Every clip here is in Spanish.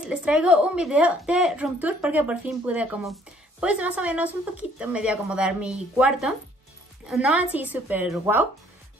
les traigo un video de room tour porque por fin pude como pues más o menos un poquito medio acomodar mi cuarto. No así súper wow,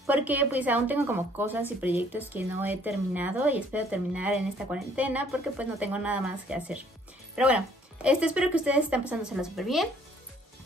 porque pues aún tengo como cosas y proyectos que no he terminado y espero terminar en esta cuarentena porque pues no tengo nada más que hacer. Pero bueno, este, espero que ustedes estén pasándosela súper bien.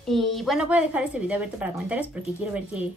Y bueno, voy a dejar este video abierto para comentarios porque quiero ver qué,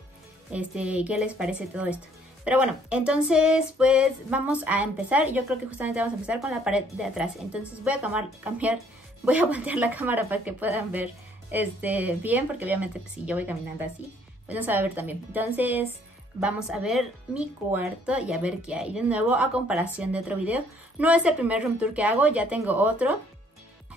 este, qué les parece todo esto. Pero bueno, entonces pues vamos a empezar. Yo creo que justamente vamos a empezar con la pared de atrás. Entonces voy a cambiar, voy a voltear la cámara para que puedan ver este, bien. Porque obviamente pues, si yo voy caminando así, pues no se va a ver también. Entonces vamos a ver mi cuarto y a ver qué hay de nuevo a comparación de otro video. No es el primer room tour que hago, ya tengo otro.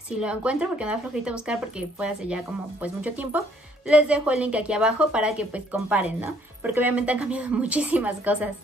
Si lo encuentro, porque me da flojito buscar porque fue hace ya como pues mucho tiempo, les dejo el link aquí abajo para que pues comparen, ¿no? Porque obviamente han cambiado muchísimas cosas.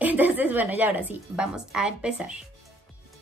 Entonces, bueno, ya ahora sí, vamos a empezar.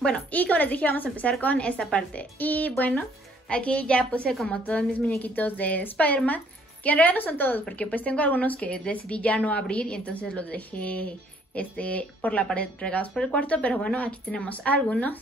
Bueno, y como les dije, vamos a empezar con esta parte. Y bueno, aquí ya puse como todos mis muñequitos de Spider-Man. Que en realidad no son todos, porque pues tengo algunos que decidí ya no abrir y entonces los dejé este, por la pared regados por el cuarto. Pero bueno, aquí tenemos algunos.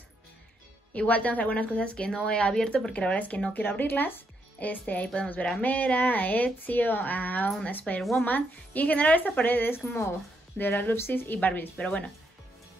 Igual tenemos algunas cosas que no he abierto porque la verdad es que no quiero abrirlas. Este, ahí podemos ver a Mera, a Ezio, a una Spider-Woman. Y en general esta pared es como de la Lupsis y Barbies. Pero bueno,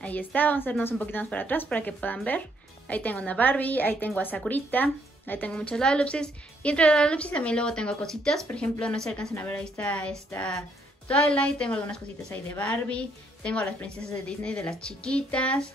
ahí está. Vamos a hacernos un poquito más para atrás para que puedan ver. Ahí tengo una Barbie, ahí tengo a Sakurita, ahí tengo muchas Lalupsis. Y entre las Lalupsis también luego tengo cositas. Por ejemplo, no se alcanzan a ver, ahí está esta Twilight. Tengo algunas cositas ahí de Barbie. Tengo a las princesas de Disney de las chiquitas.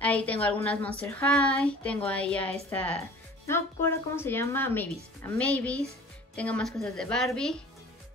Ahí tengo algunas Monster High. Tengo ahí a esta no recuerdo cómo se llama, Mavis. A Mavis. Tengo más cosas de Barbie.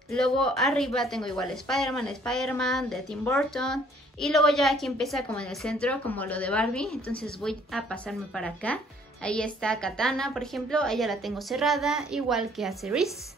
Luego arriba tengo igual Spider-Man, Spider-Man de Tim Burton. Y luego ya aquí empieza como en el centro, como lo de Barbie. Entonces voy a pasarme para acá. Ahí está Katana, por ejemplo. Ella la tengo cerrada, igual que a Cerise.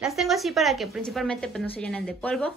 Las tengo así para que principalmente pues, no se llenen de polvo.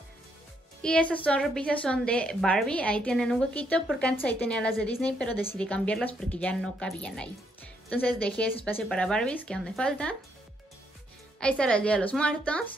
Y esas dos repisas son de Barbie. Ahí tienen un huequito porque antes ahí tenía las de Disney, pero decidí cambiarlas porque ya no cabían ahí. Entonces dejé ese espacio para Barbies, que aún me falta. Ahí está el Día de los Muertos.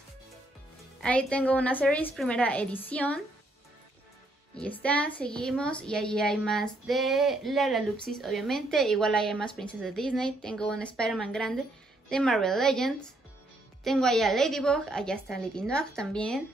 Ahí tengo una series primera edición. Y está, seguimos. Y ahí hay más de la Lupsis, obviamente. Igual ahí hay más princesas de Disney. Tengo un Spider-Man grande de Marvel Legends. Tengo ahí a Ladybug. Allá está Lady Noir también.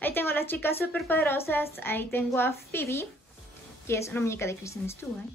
Ahí tengo a las chicas super poderosas. Ahí tengo a Phoebe, que es una muñeca de Kristen Stewart.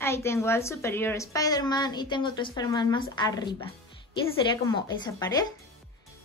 Ahí tengo al Superior Spider-Man y tengo otro Spider-Man más arriba. Y esa sería como esa pared.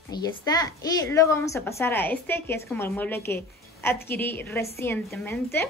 Ahí está. Y luego vamos a pasar a este, que es como el mueble que adquirí recientemente.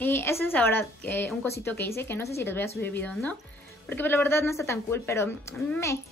Y ese es ahora un cosito que hice, que no sé si les voy a subir video o no. Porque la verdad no está tan cool, pero me...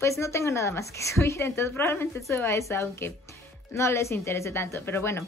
Pues no tengo nada más que subir, entonces probablemente suba eso, aunque no les interese tanto. Pero bueno,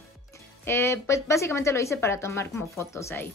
eh, pues básicamente lo hice para tomar como fotos ahí.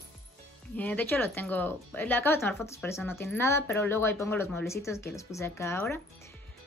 Eh, de hecho lo tengo, le acabo de tomar fotos, por eso no tiene nada, pero luego ahí pongo los mueblecitos que los puse acá ahora.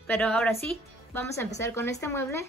Pero ahora sí, vamos a empezar con este mueble.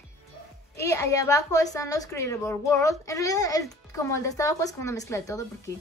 Y allá abajo están los Creative World. En realidad, como el de hasta abajo es como una mezcla de todo porque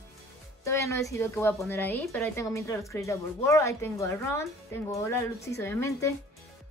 todavía no he decidido qué voy a poner ahí. Pero ahí tengo mientras los Creative World, ahí tengo a Ron, tengo la Luxis obviamente.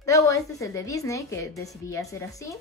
Luego este es el de Disney que decidí hacer así.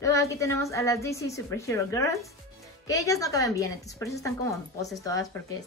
Luego aquí tenemos a las DC Superhero Girls. Que ellas no caben bien, entonces por eso están como en poses todas, porque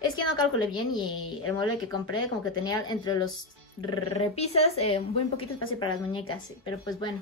es, que no calculé bien y el mueble que compré como que tenía entre los repisas eh, muy poquito espacio para las muñecas, pero pues bueno.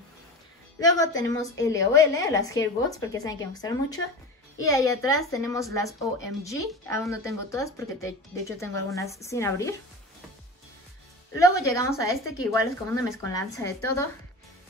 Luego tenemos LOL, las Hairbots, porque saben que me gustaron mucho. Y ahí atrás tenemos las OMG, aún no tengo todas porque de hecho tengo algunas sin abrir. Luego llegamos a este que igual es como una mezcolanza de todo.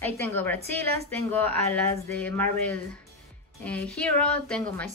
Ahí tengo Brazilas, tengo a las de Marvel eh, Hero, tengo My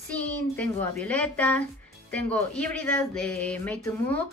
tengo a Violeta, tengo híbridas de Made to Move.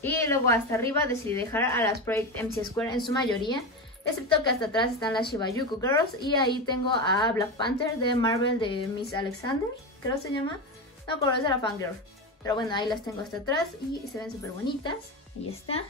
Y luego hasta arriba decidí dejar a las Project MC Square en su mayoría. Excepto que hasta atrás están las Shibayuku Girls. Y ahí tengo a Black Panther de Marvel de Miss Alexander. Creo se llama. No, pero esa era Fangirl. Pero bueno, ahí las tengo hasta atrás y se ven súper bonitas. Ahí está.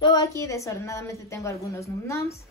Luego aquí desordenadamente tengo algunos Num Nums.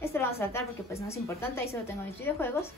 Este lo vamos a saltar porque pues no es importante, ahí solo tengo mis videojuegos.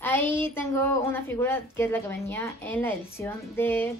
Ahí tengo una figura que es la que venía en la edición de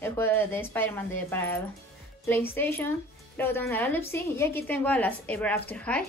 el juego de Spider-Man de, para PlayStation. Luego tengo una Lupsi y aquí tengo a las Ever After High.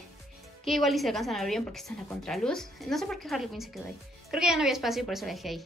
Que igual y se alcanzan a ver bien porque están a contraluz. No sé por qué Harley Quinn se quedó ahí. Creo que ya no había espacio y por eso la dejé ahí.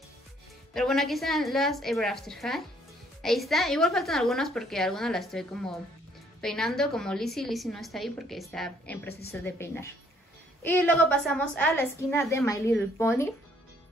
Pero bueno, aquí están las Ever After High. Ahí está. Igual faltan algunas porque algunas las estoy como peinando, como Lizzie. Lizzie no está ahí porque está en proceso de peinar. Y luego pasamos a la esquina de My Little Pony.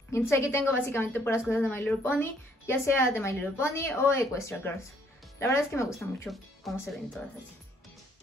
Entonces aquí tengo básicamente puras cosas de My Little Pony, ya sea de My Little Pony o Equestria Girls. La verdad es que me gusta mucho cómo se ven todas así.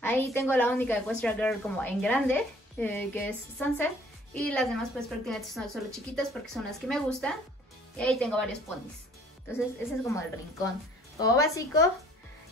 Ahí tengo la única Equestria Girl como en grande, eh, que es Sunset. Y las demás pues prácticamente son solo chiquitas porque son las que me gustan. Y ahí tengo varios ponis. Entonces ese es como el rincón como básico.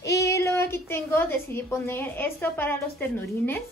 Y luego aquí tengo, decidí poner esto para los ternurines.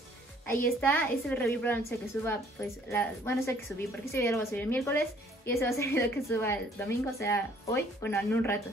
Ahí está, ese review probablemente que suba, pues, la, bueno, sé que subí, porque ese video lo va a subir el miércoles y ese va a ser el que suba el domingo, o sea, hoy, bueno, en un rato.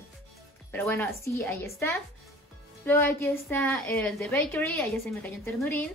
Pero bueno, sí, ahí está. Luego aquí está el de Bakery, ya se me cayó un ternurín.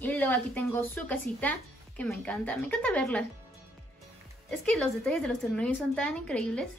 Y luego aquí tengo su casita, que me encanta, me encanta verla. Es que los detalles de los ternurines son tan increíbles.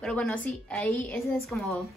Pero bueno, sí, ahí esa es como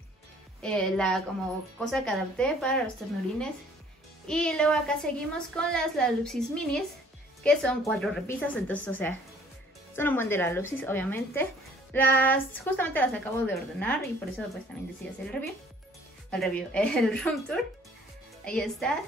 eh, la como cosa que adapté para los ternurines. Y luego acá seguimos con las Lalupsis Minis, que son cuatro repisas, entonces, o sea, son un buen de Lalupsis, obviamente. Las, justamente las acabo de ordenar y por eso pues también decidí hacer el review. El review, el room tour. Ahí está.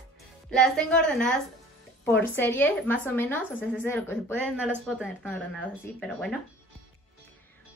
Las tengo ordenadas por serie, más o menos, o sea, es de lo que se puede. No las puedo tener tan ordenadas así, pero bueno.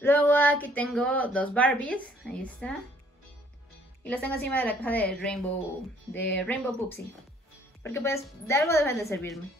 Luego aquí tengo dos Barbies, ahí está. Y las tengo encima de la caja de Rainbow, de Rainbow Poopsie. Porque pues de algo deben de servirme.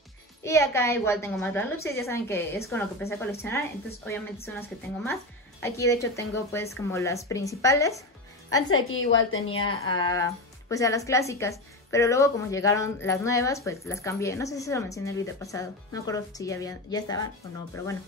Y acá igual tengo más Lupsis, ya saben que es con lo que empecé a coleccionar, entonces obviamente son las que tengo más. Aquí de hecho tengo pues como las principales. Antes aquí igual tenía a, pues a las clásicas, pero luego como llegaron las nuevas, pues las cambié. No sé si se lo mencioné en el video pasado, no acuerdo si ya, habían, ya estaban o no, pero bueno.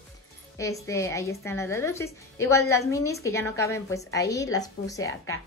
Este, ahí están las Lupsis. Igual las minis que ya no caben, pues ahí las puse acá.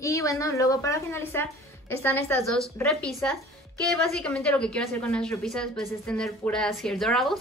Y bueno, luego para finalizar están estas dos repisas. Que básicamente lo que quiero hacer con las repisas pues es tener puras Hair Dorables.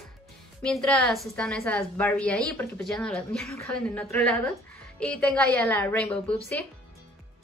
Mientras están esas Barbie ahí, porque pues ya no, ya no caben en otro lado. Y tengo ahí a la Rainbow Poopsie.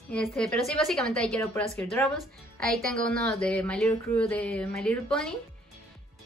Este, pero sí, básicamente ahí quiero puras Hair Dorables. Ahí tengo uno de My Little Crew de My Little Pony.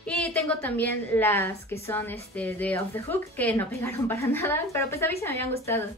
Y tengo también las que son este de Off the Hook, que no pegaron para nada, pero pues a mí se me habían gustado.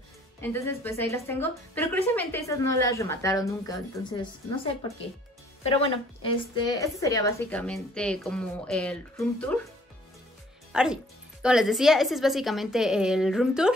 Entonces pues ahí las tengo, pero curiosamente esas no las remataron nunca, entonces no sé por qué. Pero bueno, este, este sería básicamente como el room tour. Ahora sí, como les decía, este es básicamente el room tour.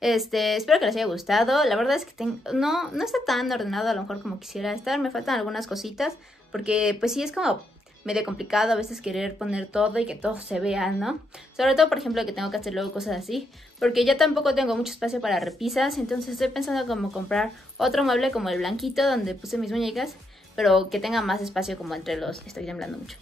Este, espero que les haya gustado. La verdad es que tengo, no, no está tan ordenado a lo mejor como quisiera estar. Me faltan algunas cositas. Porque pues sí es como medio complicado a veces querer poner todo y que todo se vea, ¿no? Sobre todo, por ejemplo, que tengo que hacer luego cosas así, porque ya tampoco tengo mucho espacio para repisas, entonces estoy pensando como comprar otro mueble como el blanquito donde puse mis muñecas, pero que tenga más espacio como entre los... Estoy temblando mucho.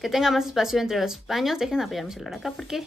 Que tenga más espacio entre los paños. Dejen apoyar mi celular acá porque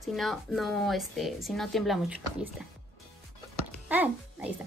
si no, no, este, si no tiembla mucho. Ahí está. Ah, ahí está.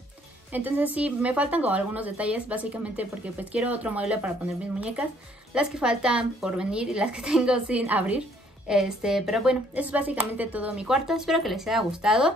Entonces sí, me faltan como algunos detalles básicamente porque pues quiero otro mueble para poner mis muñecas. Las que faltan por venir y las que tengo sin abrir. Este, pero bueno, eso es básicamente todo mi cuarto. Espero que les haya gustado.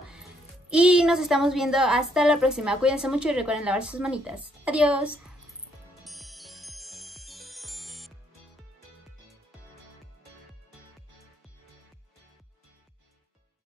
Y nos estamos viendo hasta la próxima. Cuídense mucho y recuerden lavar sus manitas. Adiós.